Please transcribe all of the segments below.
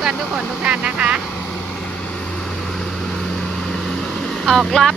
พื่อนๆทุกันทุกท่านนะคะ ออกรับ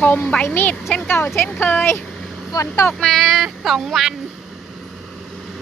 คมใบมีดเช่นเก่า เช่นเคย ฝนตกมาสองวัน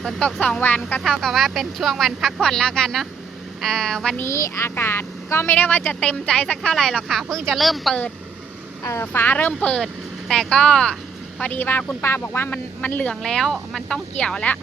ฝนตกสองวันก็เท่ากับว่าเป็นช่วงวันพักผ่อนแล้วกันเนาะวันนี้อากาศก็ไม่ได้ว่าจะเต็มใจสักเท่าไหร่หรอกค่ะ เพิ่งจะเริ่มเปิดฟ้าเริ่มเปิด แต่ก็พอดีว่าคุณป้าบอกว่ามันมันเหลืองแล้ว มันต้องเกี่ยวแล้ว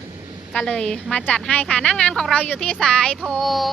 ก็เลยมาจัดให้ค่ะหน้างงานของเราอยู่ที่สายโทร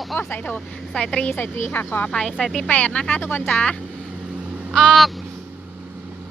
โอ้สายโทรสายตรีสายตรีค่ะขออภัยสายตรีแปดนะคะ ทุกคนจ๋าออก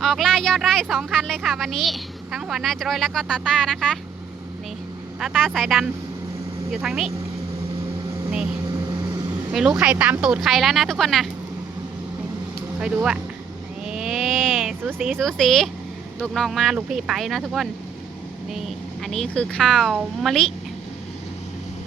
ออกล่ายอดไร่สองคันเลยค่ะ วันนี้ทั้งหัวหน้าจรวยแล้วก็ตาต้านะคะนี่ตาต้าสายดันอยู่ทางนี้นี่ไม่รู้ใครตามตูดใครแล้วนะทุกคนนะคอยดูอะนี่สูสีสูสีลูกน้องมาลูกพี่ไปนะทุกคน นี่ อันนี้คือข้าวมะลิ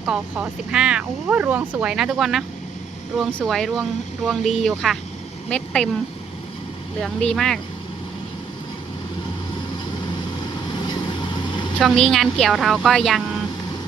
กอขอสิบห้าโอ้รวงสวยนะทุกคนนะ รวงสวยรวงรวงดีอยู่ค่ะ เม็ดเต็มเหลืองดีมาก ช่วงนี้งานเกี่ยวเราก็ยัง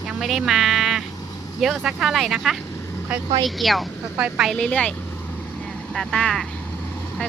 ยังไม่ได้มาเยอะสักเท่าไหร่นะคะ ค่อยๆเกี่ยว ค่อยๆไปเรื่อยๆอ่าตาตา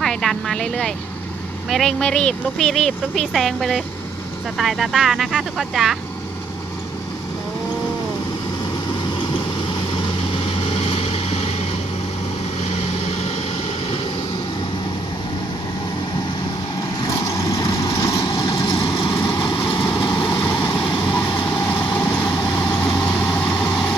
ค่อยๆดันมาเรื่อยๆ ไม่เร่งไม่รีบ ลูกพี่รีบ ลูกพี่แซงไปเลย สไตล์ตาตานะคะทุกคนจ้า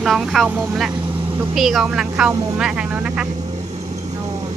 กน้องเข้ามุมแล้วลูกพี่ก็กำลังเข้ามุมแล้วทางโน้นนะคะโน่น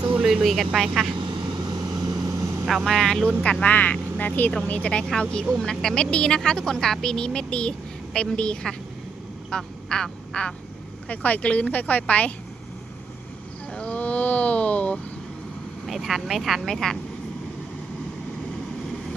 สู้ๆลุยๆกันไปค่ะ เรามาลุ้นกันว่าเนื้อที่ตรงนี้จะได้ข้าวกี่อุ้มนะ แต่เม็ดดีนะคะ ทุกคนค่ะปีนี้เม็ดดีเต็มดีค่ะอ้าวอ้าวอ้าวค่อยๆกลืนค่อย ๆไปโอ้ไม่ทันไม่ทันไม่ทัน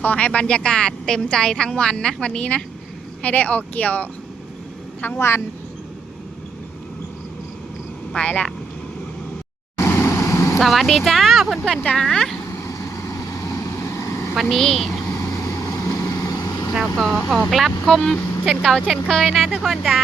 ขอให้บรรยากาศเต็มใจทั้งวันนะ วันนี้นะ ให้ได้ออกเกี่ยว ทั้งวัน ไปละสวัสดีจ้าเพื่อนๆจ้าวันนี้ เราก็ออกรับคมเช่นเก่าเช่นเคยนะทุกคนจ้า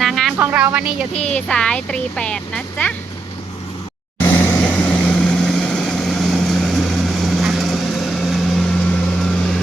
นางงานของเราวันนี้อยู่ที่สายตรีแปดนะจ๊ะอะ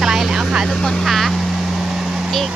ไกลแล้วค่ะทุกคนคะอีก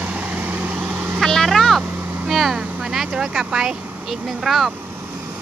คันละรอบเนี่ยหัวหน้าจะรถกลับไปอีกหนึ่งรอบ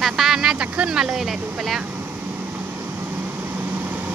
ตาตาน่าจะขึ้นมาเลยแหละดูไปแล้ว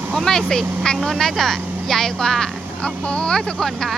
โอ้ไม่สิ ทางนู้นน่าจะใหญ่กว่า โอ้โห ทุกคนคะ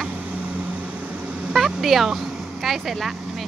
แป๊บเดียว ใกล้เสร็จละนี่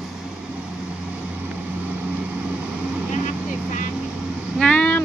งาม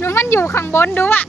ดูมันอยู่ข้างบนดูอะ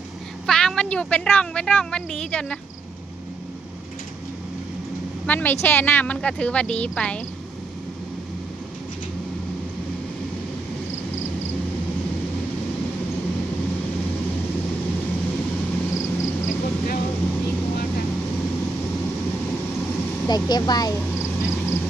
ฟางมันอยู่เป็นร่องเป็นร่องมันดีจนนะ มันไม่แช่น้ำมันก็ถือว่าดีไปแต่เก็บไว้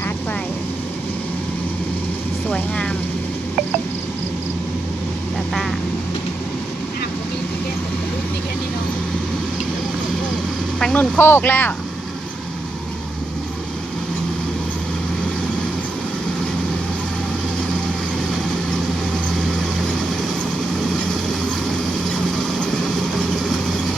อาร์ตไว้สวยงามตาตาทางนุ่นโคกแล้ว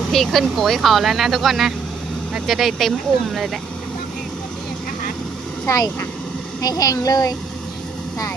ลูกพี่ขึ้นโกยเขาแล้วนะทุกคนนะมันจะได้เต็มอุ้มเลยแหละต้องเองคนนี้ยังทหารใช่ค่ะ ให้แห้งเลยใช่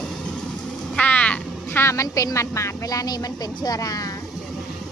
ถ้าถ้ามันเป็นหมาดหมาดๆเวลานี้มันเป็นเชื้อรา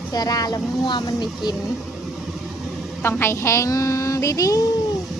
เชื้อราแล้วงัวมันไม่กิน ต้องให้แห้งดี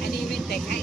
อันนี้ไม่แต่งให้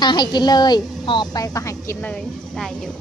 ถ้าให้กินเลยหอบไปก็ให้กินเลยได้อยู่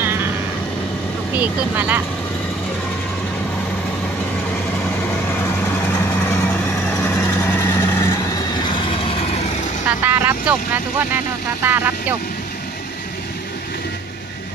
อ่าี่ขึ้นมาละตาตารับจบนะทุกคนนะหนูตาตารับจบ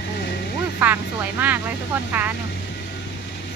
โอ้โหฟางสวยมากเลยทุกคนคะเนี่ย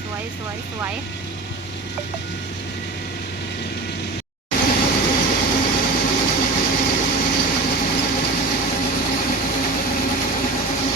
สวยสวยสวย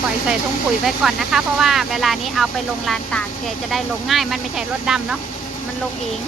ปล่อย ใส่ถุงปุ๋ยไว้ก่อนนะคะ เพราะว่าเวลานี้เอาไปลงลานตากแกจะได้ลงง่าย มันไม่ใช่รถดำเนาะมันลงเอง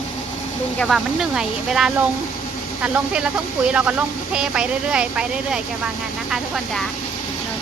ลุงแกว่ามันเหนื่อย เวลาลงถ้าลงเทละถุงปุ๋ยเราก็ลงเทไปเรื่อยๆไปเรื่อยๆแกว่างั้นนะคะ ทุกคนจ๋า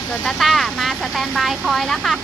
ส่วนตาต้ามาสแตนบายคอยแล้วค่ะ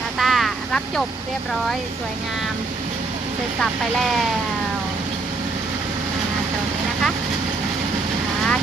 ตาต้ารับจบเรียบร้อยสวยงามเสร็จสับไปแล้วตรงนี้นะคะ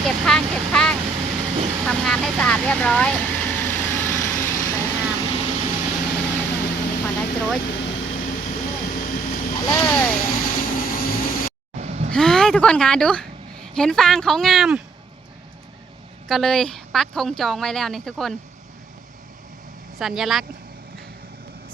เก็บข้างเก็บข้างทำงานให้สะอาดเรียบร้อย สวยงามมีควันได้โจร ยเลยเฮ้ยทุกคนคะดู เห็นฟางเขางาม ก็เลยปักธงจองไว้แล้วนี่ทุกคน สัญลักษณ์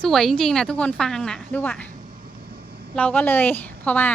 สวยจริงๆนะทุกคนฟางนะดูว่าเราก็เลย เพราะว่า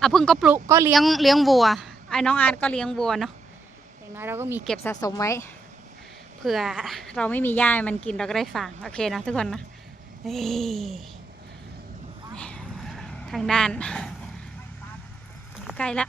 อาพึ่งก็ปลุกก็เลี้ยงเลี้ยงวัวไอ้น้องอาร์ตก็เลี้ยงวัวเนาะอย่างน้อยเราก็มีเก็บสะสมไว้เผื่อเราไม่มีหญ้ามันกินเราก็ได้ฟางโอเคนะทุกคนนะ ทางด้าน ใกล้ละ